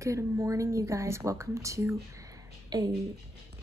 Good morning, you guys. Welcome to a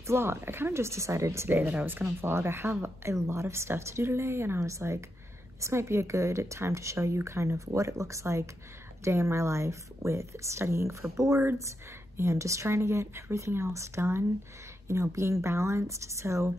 vlog. I kind of just decided today that I was gonna vlog. I have a lot of stuff to do today and I was like, this might be a good time to show you kind of what it looks like day in my life with studying for boards and just trying to get everything else done, you know, being balanced. So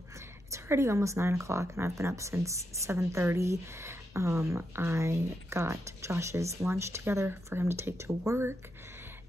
it's already almost nine o'clock and I've been up since 7.30. Um, I got Josh's lunch together for him to take to work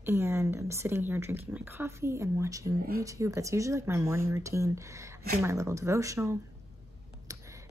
and I'm sitting here drinking my coffee and watching YouTube. That's usually like my morning routine. I do my little devotional.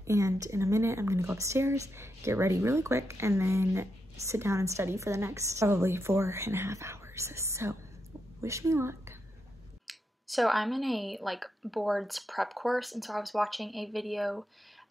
And in a minute, I'm gonna go upstairs, get ready really quick, and then sit down and study for the next probably four and a half hours. So wish me luck. So I'm in a like boards prep course, and so I was watching a video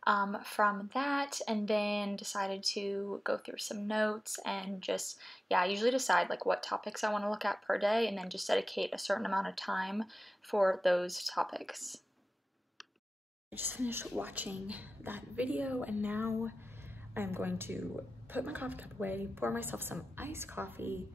um, from that and then decided to go through some notes and just yeah I usually decide like what topics I want to look at per day and then just dedicate a certain amount of time for those topics. I just finished watching that video and now I'm going to put my coffee cup away, pour myself some iced coffee,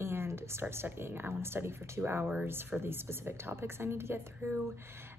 and start studying. I want to study for two hours for these specific topics I need to get through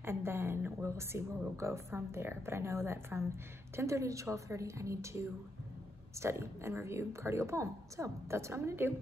and then we'll see where we'll go from there. But I know that from 10.30 to 12.30, I need to study and review Cardio Pulm. So that's what I'm gonna do.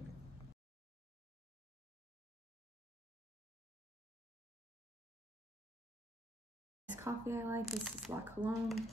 This coffee I like, this is La Colombe,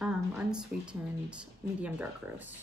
um, unsweetened, medium dark roast.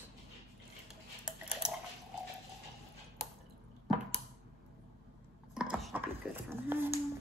Should be good for now.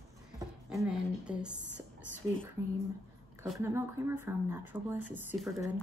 And then this sweet cream coconut milk creamer from Natural Bliss is super good.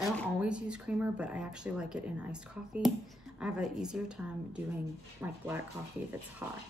I don't always use creamer, but I actually like it in iced coffee. I have an easier time doing like black coffee it's hot.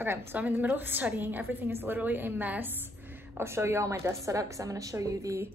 Okay, so I'm in the middle of studying. Everything is literally a mess. I'll show you all my desk setup because I'm going to show you the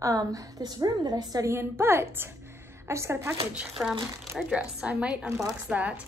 um, this room that I study in, but I just got a package from Red Dress. I might unbox that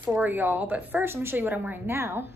for y'all, but first I'm gonna show you what I'm wearing now.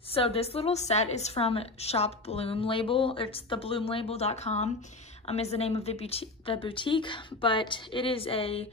So this little set is from Shop Bloom Label. It's thebloomlabel.com um, is the name of the, boutique, the boutique, but it is a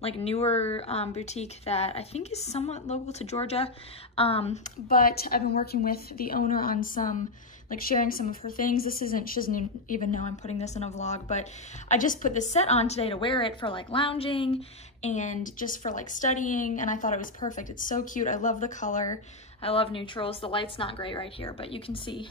like newer um, boutique that I think is somewhat local to Georgia. Um, but I've been working with the owner on some like sharing some of her things. This isn't, she doesn't even know I'm putting this in a vlog, but I just put this set on today to wear it for like lounging and just for like studying. And I thought it was perfect. It's so cute. I love the color. I love neutrals. The light's not great right here, but you can see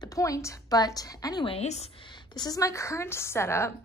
the point. But anyways, this is my current setup.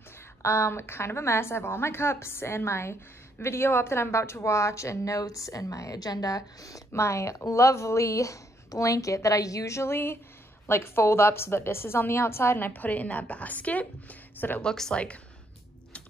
Um, kind of a mess. I have all my cups and my video up that I'm about to watch and notes and my agenda. My lovely blanket that I usually like fold up so that this is on the outside and I put it in that basket so that it looks like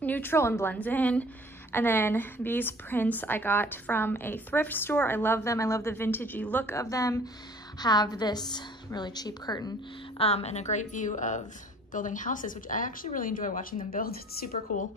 neutral and blends in. And then these prints I got from a thrift store. I love them. I love the vintagey look of them. Have this really cheap curtain um, and a great view of building houses, which I actually really enjoy watching them build. It's super cool.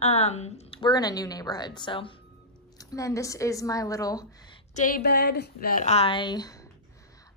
Um, we're in a new neighborhood, so. And then this is my little day bed that I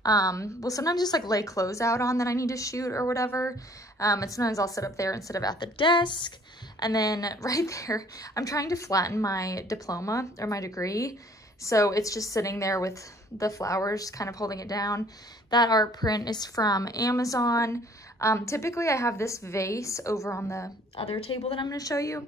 um, will sometimes just like lay clothes out on that I need to shoot or whatever. Um, and sometimes I'll sit up there instead of at the desk. And then right there, I'm trying to flatten my diploma or my degree. So it's just sitting there with the flowers kind of holding it down. That art print is from Amazon. Um, typically I have this vase over on the other table that I'm gonna show you,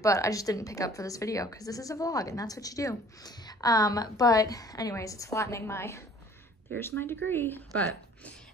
but I just didn't pick up for this video because this is a vlog and that's what you do. Um, but anyways, it's flattening my there's my degree. But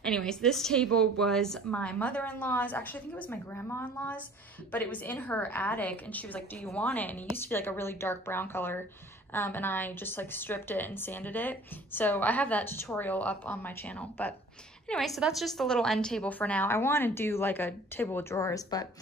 anyways, this table was my mother-in-law's. Actually, I think it was my grandma-in-law's, but it was in her attic and she was like, do you want it? And it used to be like a really dark brown color. Um, and I just like stripped it and sanded it. So I have that tutorial up on my channel. But anyway, so that's just the little end table for now. I want to do like a table with drawers, but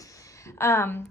um,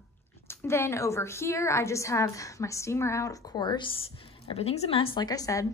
then over here, I just have my steamer out, of course. Everything's a mess, like I said.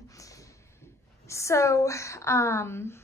So, um,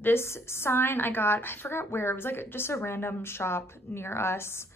this sign I got, I forgot where, it was like just a random shop near us.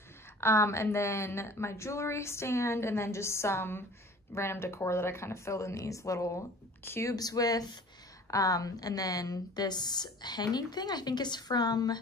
Um, and then my jewelry stand and then just some random decor that I kind of filled in these little cubes with. Um, and then this hanging thing I think is from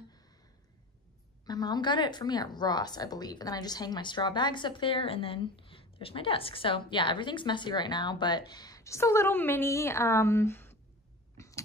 My mom got it for me at Ross, I believe. And then I just hang my straw bags up there and then there's my desk. So yeah, everything's messy right now, but just a little mini, um,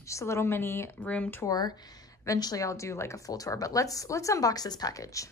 just a little mini room tour. Eventually I'll do like a full tour, but let's, let's unbox this package.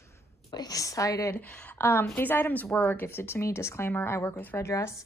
Excited. Um, these items were gifted to me. Disclaimer, I work with Red Dress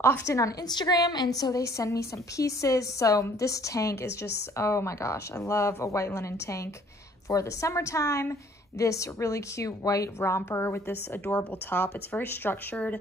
often on Instagram, and so they send me some pieces. So this tank is just, oh my gosh, I love a white linen tank for the summertime. This really cute white romper with this adorable top. It's very structured.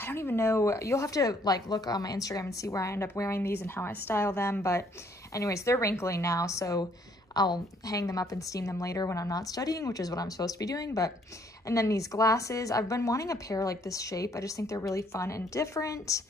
I don't even know, you'll have to like look on my Instagram and see where I end up wearing these and how I style them. But anyways, they're wrinkly now, so I'll hang them up and steam them later when I'm not studying, which is what I'm supposed to be doing. But And then these glasses, I've been wanting a pair like this shape. I just think they're really fun and different.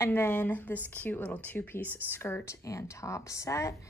And then this cute little two-piece skirt and top set.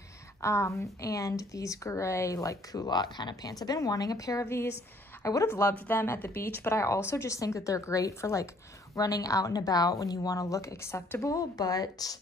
Um, and these gray like culotte kind of pants. I've been wanting a pair of these. I would have loved them at the beach, but I also just think that they're great for like running out and about when you want to look acceptable, but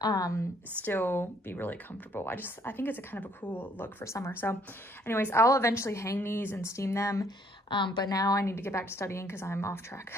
um, still be really comfortable. I just, I think it's a kind of a cool look for summer. So anyways, I'll eventually hang these and steam them. Um, but now I need to get back to studying because I'm off track.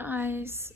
Eyes,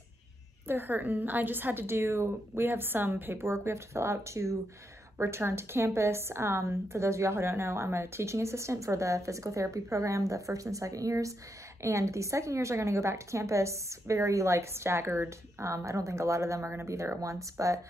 they're hurting. I just had to do, we have some paperwork we have to fill out to return to campus. Um, for those of y'all who don't know, I'm a teaching assistant for the physical therapy program, the first and second years. And the second years are gonna go back to campus very like staggered. Um, I don't think a lot of them are gonna be there at once, but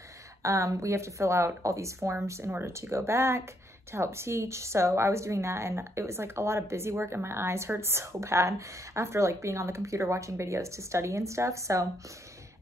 um, we have to fill out all these forms in order to go back to help teach. So I was doing that and it was like a lot of busy work and my eyes hurt so bad after like being on the computer watching videos to study and stuff. So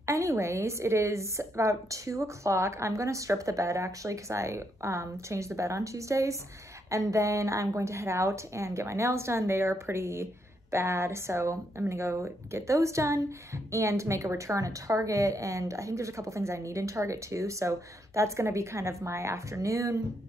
anyways, it is about two o'clock. I'm gonna strip the bed actually because I um, changed the bed on Tuesdays. And then I'm going to head out and get my nails done. They are pretty bad. So I'm gonna go get those done and make a return at Target. And I think there's a couple things I need in Target too. So that's gonna be kind of my afternoon.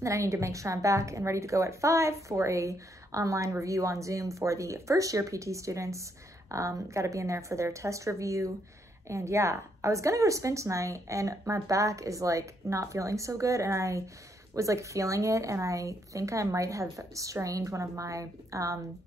Then I need to make sure I'm back and ready to go at five for a online review on Zoom for the first year PT students. Um, gotta be in there for their test review. And yeah, I was gonna go to spin tonight and my back is like not feeling so good and I was like feeling it and I think I might have strained one of my um,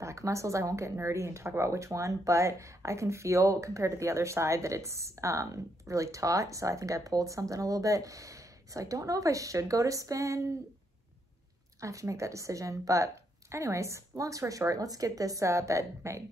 back muscles. I won't get nerdy and talk about which one, but I can feel compared to the other side that it's um, really taut. So I think I pulled something a little bit. So I don't know if I should go to spin. I have to make that decision. But anyways, long story short, let's get this uh, bed made.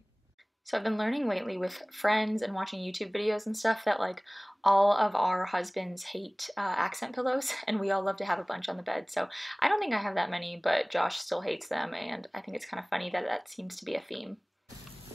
So I've been learning lately with friends and watching YouTube videos and stuff that like all of our husbands hate uh, accent pillows and we all love to have a bunch on the bed. So I don't think I have that many, but Josh still hates them and I think it's kind of funny that that seems to be a theme.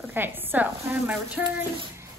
Okay, so I have my return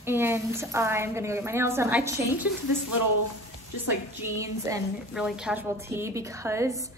and I'm gonna go get my nails done. I changed into this little just like jeans and really casual tee because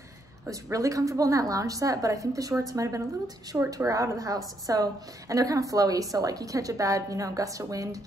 I was really comfortable in that lounge set, but I think the shorts might have been a little too short to wear out of the house. So, and they're kind of flowy. So like you catch a bad, you know, gust of wind.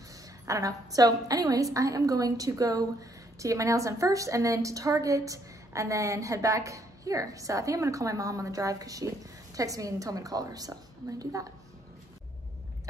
I don't know. So anyways, I am going to go to get my nails done first and then to Target and then head back here. So I think I'm gonna call my mom on the drive because she texted me and told me to call her. So I'm gonna do that.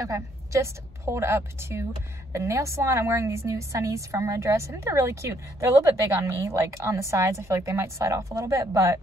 Okay, just pulled up to the nail salon. I'm wearing these new sunnies from Red Dress. I think they're really cute. They're a little bit big on me, like on the sides. I feel like they might slide off a little bit, but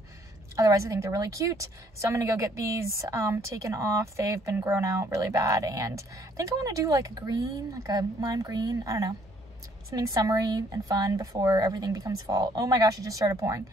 Otherwise, I think they're really cute. So I'm going to go get these um, taken off. They've been grown out really bad. And I think I want to do like a green, like a lime green. I don't know. Something summery and fun before everything becomes fall. Oh my gosh, it just started pouring.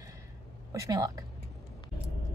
Wish me luck.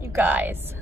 You guys,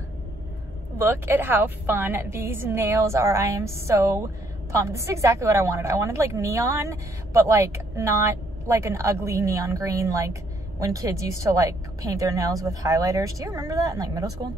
look at how fun these nails are. I am so pumped. This is exactly what I wanted. I wanted like neon, but like not like an ugly neon green, like when kids used to like paint their nails with highlighters. Do you remember that in like middle school?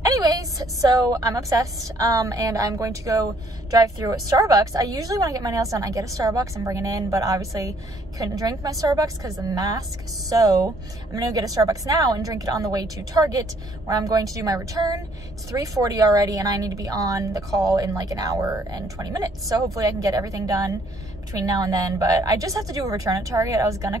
Anyways, so I'm obsessed um, and I'm going to go drive through Starbucks. I usually when I get my nails done, I get a Starbucks and bring it in, but obviously couldn't drink my Starbucks because the mask. So I'm gonna go get a Starbucks now and drink it on the way to Target where I'm going to do my return. It's 3.40 already and I need to be on the call in like an hour and 20 minutes. So hopefully I can get everything done between now and then, but I just have to do a return at Target. I was gonna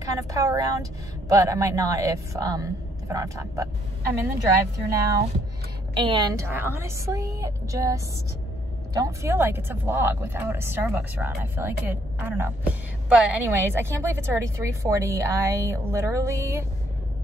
kind of power around, but I might not if, um, if I don't have time, but I'm in the drive through now and I honestly just don't feel like it's a vlog without a Starbucks run. I feel like it, I don't know. But anyways, I can't believe it's already 3.40. I literally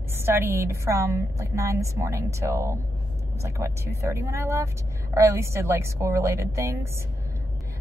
studied from like 9 this morning till it was like, what, 2.30 when I left? Or at least did like school related things.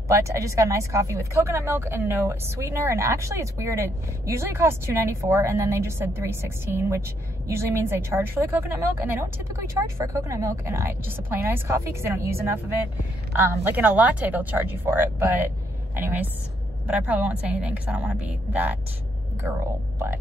But I just got a nice coffee with coconut milk and no sweetener. And actually it's weird. It usually costs $2.94 and then they just said $3.16, which usually means they charge for the coconut milk and they don't typically charge for coconut milk and I just a plain iced coffee because they don't use enough of it. Um, like in a latte, they'll charge you for it. But anyways, but I probably won't say anything because I don't want to be that girl, but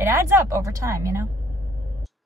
it adds up over time, you know?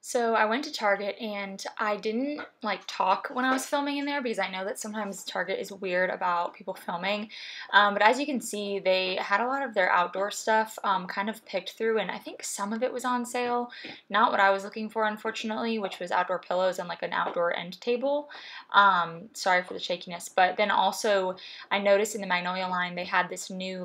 So I went to Target and I didn't like talk when I was filming in there because I know that sometimes Target is weird about people filming. Um, but as you can see, they had a lot of their outdoor stuff um, kind of picked through and I think some of it was on sale. Not what I was looking for, unfortunately, which was outdoor pillows and like an outdoor end table. Um, sorry for the shakiness. But then also I noticed in the Magnolia line, they had this new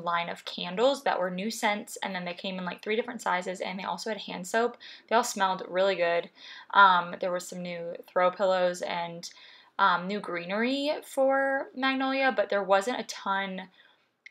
line of candles that were new scents and then they came in like three different sizes and they also had hand soap. They all smelled really good good. Um, there were some new throw pillows and um, new greenery for Magnolia, but there wasn't a ton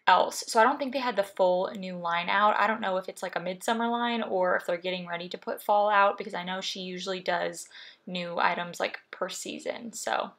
else. So I don't think they had the full new line out. I don't know if it's like a midsummer line or if they're getting ready to put fall out because I know she usually does new items like per season. So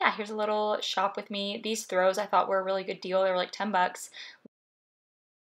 yeah, here's a little shop with me. These throws I thought were a really good deal. They were like 10 bucks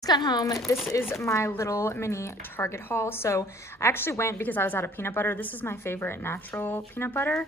got home. This is my little mini Target haul. So I actually went because I was out of peanut butter. This is my favorite natural peanut butter.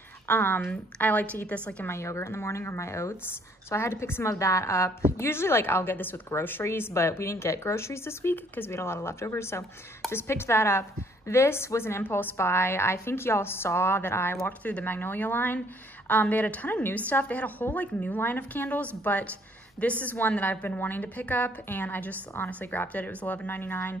Um, I like to eat this like in my yogurt in the morning or my oats. So I had to pick some of that up. Usually like I'll get this with groceries, but we didn't get groceries this week because we had a lot of leftovers. So just picked that up. This was an impulse buy. I think y'all saw that I walked through the Magnolia line. Um, they had a ton of new stuff. They had a whole like new line of candles, but this is one that I've been wanting to pick up and I just honestly grabbed it. It was $11.99.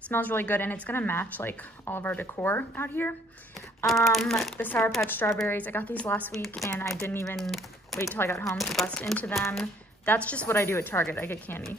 Smells really good and it's gonna match like all of our decor out here. Um, the Sour Patch Strawberries, I got these last week and I didn't even wait till I got home to bust into them. That's just what I do at Target, I get candy.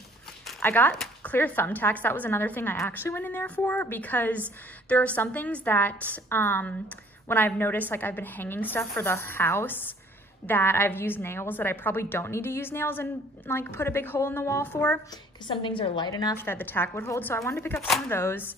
I got clear thumbtacks. That was another thing I actually went in there for because there are some things that um, when I've noticed like I've been hanging stuff for the house that I've used nails that I probably don't need to use nails and like put a big hole in the wall for because some things are light enough that the tack would hold. So I wanted to pick up some of those.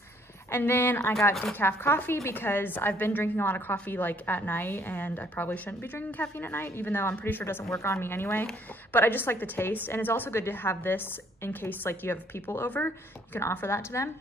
And then I got decaf coffee because I've been drinking a lot of coffee like at night and I probably shouldn't be drinking caffeine at night even though I'm pretty sure it doesn't work on me anyway. But I just like the taste and it's also good to have this in case like you have people over. You can offer that to them.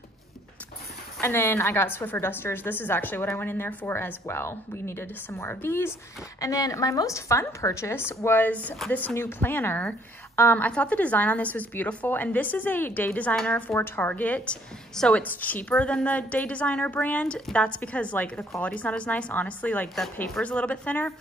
And then I got Swiffer dusters. This is actually what I went in there for as well. We needed some more of these. And then my most fun purchase was this new planner. Um, I thought the design on this was beautiful. And this is a day designer for Target. So it's cheaper than the day designer brand. That's because like the quality's not as nice. Honestly, like the paper's a little bit thinner.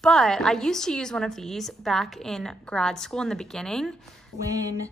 But I used to use one of these back in grad school in the beginning when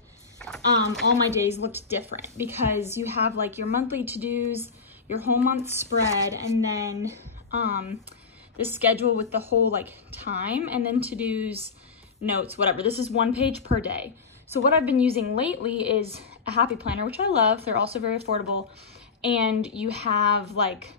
um, all my days looked different because you have like your monthly to-dos, your whole month spread, and then um, the schedule with the whole like time, and then to-dos, notes, whatever. This is one page per day. So what I've been using lately is a happy planner, which I love. They're also very affordable. And you have like,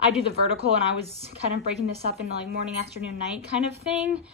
I do the vertical and I was kind of breaking this up into like morning, afternoon, night kind of thing.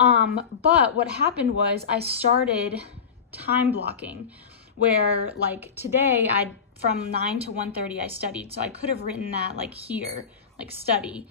Um, but what happened was I started time blocking where like today I from 9 to 1:30 I studied. So I could have written that like here like study.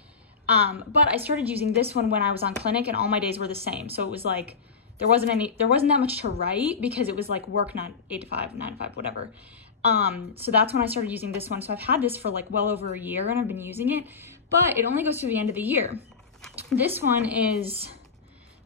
Um, but I started using this one when I was on clinic and all my days were the same. So it was like there wasn't any there wasn't that much to write because it was like work 9 8 to 5 9 to 5 whatever. Um, so that's when I started using this one. So I've had this for like well over a year and I've been using it but it only goes through the end of the year. This one is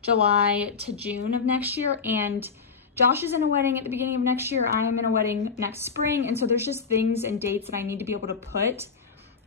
July to June of next year and Josh is in a wedding at the beginning of next year. I am in a wedding next spring. And so there's just things and dates that I need to be able to put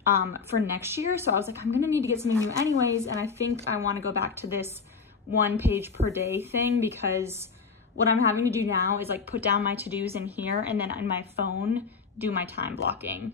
um, for next year. So I was like, I'm gonna need to get something new anyways. And I think I wanna go back to this one page per day thing because what I'm having to do now is like put down my to-dos in here and then on my phone, do my time blocking.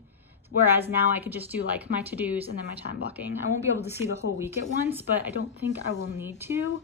Whereas now I could just do like my to-dos and then my time blocking. I won't be able to see the whole week at once, but I don't think I will need to.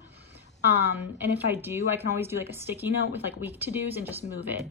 Um, and if I do, I can always do like a sticky note with like week to-dos and just move it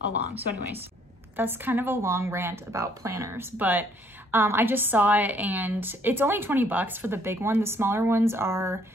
along. So anyways, that's kind of a long rant about planners, but um, I just saw it and it's only 20 bucks for the big one. The smaller ones are,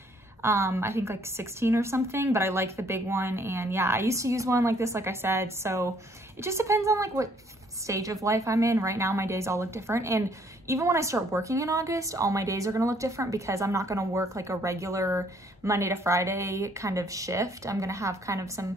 um, I think like 16 or something, but I like the big one. And yeah, I used to use one like this, like I said. So it just depends on like what stage of life I'm in. Right now, my days all look different. And even when I start working in August, all my days are gonna look different because I'm not gonna work like a regular Monday to Friday kind of shift. I'm gonna have kind of some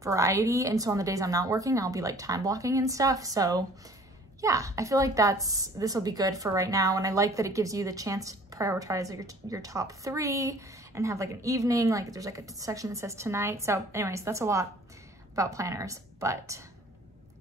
variety. And so on the days I'm not working, I'll be like time blocking and stuff. So yeah, I feel like that's, this will be good for right now. And I like that it gives you the chance to prioritize your, your top three and have like an evening, like there's like a section that says tonight. So anyways, that's a lot about planners, but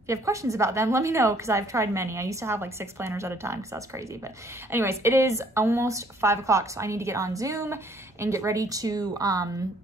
if you have questions about them, let me know because I've tried many. I used to have like six planners at a time because that's crazy. But anyways, it is almost five o'clock, so I need to get on Zoom and get ready to um,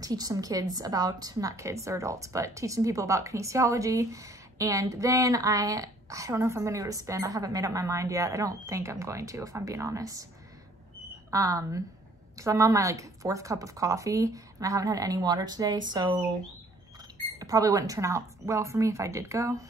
teach some kids about, not kids, they're adults, but teach some people about kinesiology. And then I, I don't know if I'm gonna go to spin. I haven't made up my mind yet. I don't think I'm going to, if I'm being honest. Um, cause I'm on my like fourth cup of coffee and I haven't had any water today. So it probably wouldn't turn out well for me if I did go.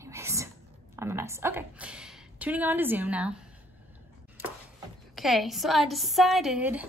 Anyways, I'm a mess. Okay, tuning on to Zoom now. Okay, so I decided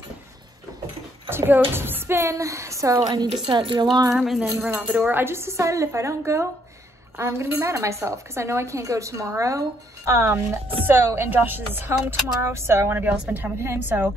to go to spin. So I need to set the alarm and then run out the door. I just decided if I don't go, I'm gonna be mad at myself because I know I can't go tomorrow. Um, so, and Josh is home tomorrow, so I wanna be able to spend time with him. So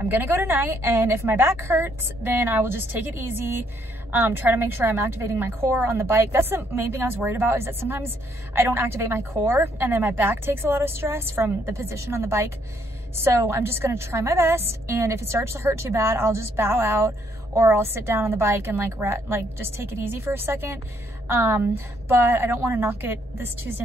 I'm gonna go tonight and if my back hurts, then I will just take it easy. Um, try to make sure I'm activating my core on the bike. That's the main thing I was worried about is that sometimes I don't activate my core and then my back takes a lot of stress from the position on the bike. So I'm just gonna try my best. And if it starts to hurt too bad, I'll just bow out or I'll sit down on the bike and like, like just take it easy for a second. Um, but I don't wanna knock it this Tuesday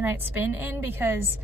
night spin in because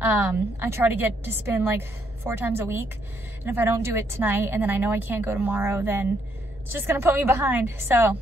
um, I try to get to spin like four times a week. And if I don't do it tonight and then I know I can't go tomorrow, then it's just gonna put me behind. So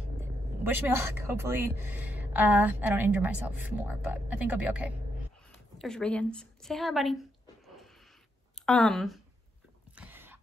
wish me luck. Hopefully uh, I don't injure myself more, but I think I'll be okay. There's Regan's. Say hi, buddy. Um,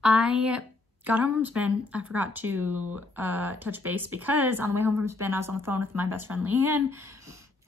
I got home from spin. I forgot to uh, touch base because on the way home from spin, I was on the phone with my best friend Leanne.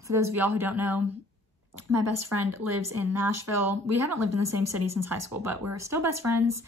For those of y'all who don't know, my best friend lives in Nashville. We haven't lived in the same city since high school, but we're still best friends.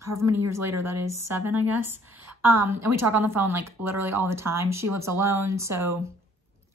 However many years later, that is seven, I guess. Um, and we talk on the phone like literally all the time. She lives alone, so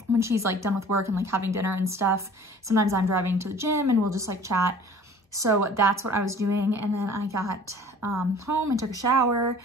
when she's like done with work and like having dinner and stuff, sometimes I'm driving to the gym and we'll just like chat. So that's what I was doing. And then I got um, home and took a shower.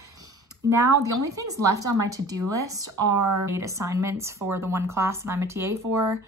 Now, the only things left on my to-do list are assignments for the one class that I'm a TA for,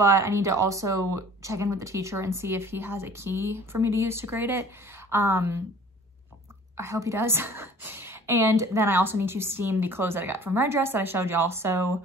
but I need to also check in with the teacher and see if he has a key for me to use to grade it. Um, I hope he does. and then I also need to steam the clothes that I got from Red Dress that I showed y'all. So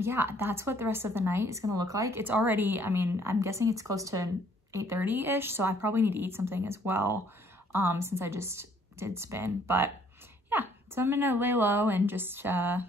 yeah, that's what the rest of the night is gonna look like. It's already, I mean, I'm guessing it's close to 8.30ish, so I probably need to eat something as well um, since I just did spin. But yeah, so I'm gonna lay low and just uh,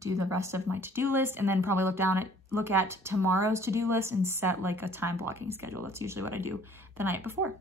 do the rest of my to-do list and then probably look down at look at tomorrow's to-do list and set like a time blocking schedule. That's usually what I do the night before.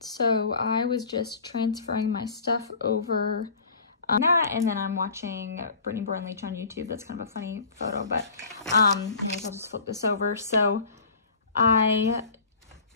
So I was just transferring my stuff over um, that and then I'm watching Brittany Bourne Leach on YouTube. That's kind of a funny photo, but um, I guess I'll just flip this over. So I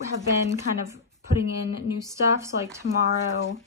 have been kind of putting in new stuff. So like tomorrow,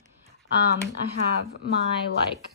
um, I have my like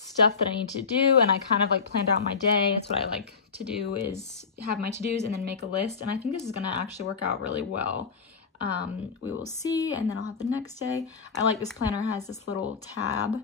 stuff that I need to do and I kind of like planned out my day. That's what I like to do is have my to-dos and then make a list. And I think this is gonna actually work out really well. Um, we will see and then I'll have the next day. I like this planner has this little tab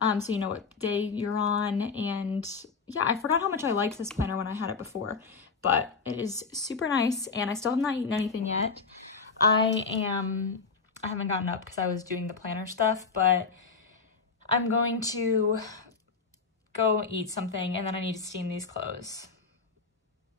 um, so you know what day you're on. And yeah, I forgot how much I liked this planner when I had it before, but it is super nice and I still have not eaten anything yet. I am, I haven't gotten up because I was doing the planner stuff, but I'm going to go eat something and then I need to steam these clothes.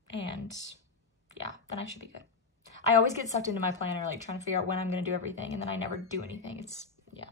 And yeah, then I should be good. I always get sucked into my planner, like trying to figure out when I'm to do everything and then I never do anything. It's yeah.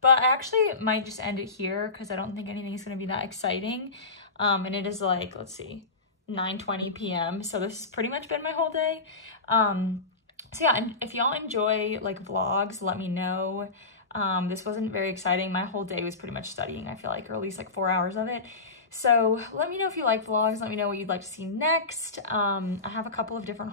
but I actually might just end it here because I don't think anything is to be that exciting. Um, and it is like, let's see, 9.20 p.m. So this has pretty much been my whole day. Um, so yeah, and if y'all enjoy like vlogs, let me know. Um, this wasn't very exciting. My whole day was pretty much studying, I feel like, or at least like four hours of it. So let me know if you like vlogs. Let me know what you'd like to see next. Um, I have a couple of different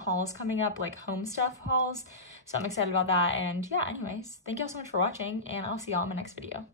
hauls coming up, like home stuff hauls. So I'm excited about that. And yeah, anyways, thank y'all so much for watching and I'll see y'all in my next video.